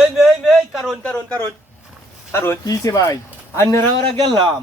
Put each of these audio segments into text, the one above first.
এই এই এই কারণ কারণ কারণ কারণ। কিছে ভাই? আন্নারা ওরা গেলাম।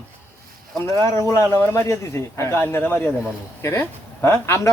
আপনারা আর হুলা আমার মারিয়া দিছে। আন্নারা মারিয়া দেব কে রে? হ্যাঁ? আমরা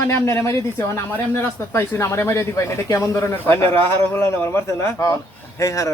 মানে আপনারে মারিয়ে দিছে। এখন আমার এমনি রাস্তা পাইছি না আমারে মারিয়ে দিবাই না এটা কেমন ধরনের? আন্নারা হারা হুলা আমার মারছে না। হ্যাঁ। হে হারা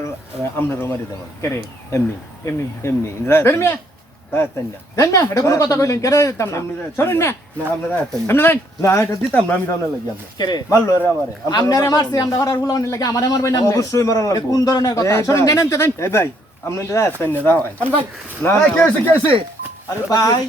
আপনারা মারিয়া দেব কে রে? এমনি। এমনি এমনি দেন না দেন এটা কোনো কথা কইলেন কে দিতাম না এমনি রায়তান না আপনারা রায়তান না দেন না এটা দিতাম না আমি দাম লাগি আপনি কে মারলো রে আমারে আপনারে মারছি আমরা ঘরের ফুলা মানে আমারে মারবেন না অবশ্যই মারা লাগবে কোন ধরনের কথা শুনুন দেন তো দেন এই ভাই আপনি রায়তান না দাও না কে হয়েছে, কে হয়েছে? আরে ভাই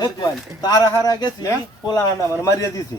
দেখবেন তারা হারা গেছি পোলা হানা আমার মারিয়া দিছি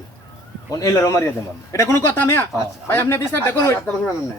কোন এলারও মারিয়া দেব আমি এটা কোনো কথা মিয়া ভাই আপনি বিচার দেখুন আচ্ছা, না।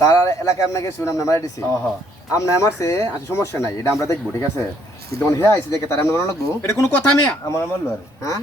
তার এলাকায় আপনাকে আমরা মারা দিছি। হ্যাঁ আমরা মারছে আচ্ছা সমস্যা নাই এটা আমরা দেখব ঠিক আছে? কিন্তু হে আইসি দেখে তার আমরা লাগবো এটা কোনো কথা নেই। আমার আমার আরে। হ্যাঁ?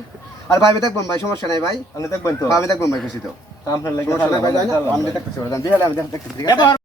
আর ভাই দেখবেন দেখব ভাই সমস্যা নাই ভাই। আমি দেখবেন তো। আমি দেখবেন ভাই খুশি তো। আপনার লাগে আমি দেখতেছি আমি দেখতেছি ঠিক আছে? ব্যবহার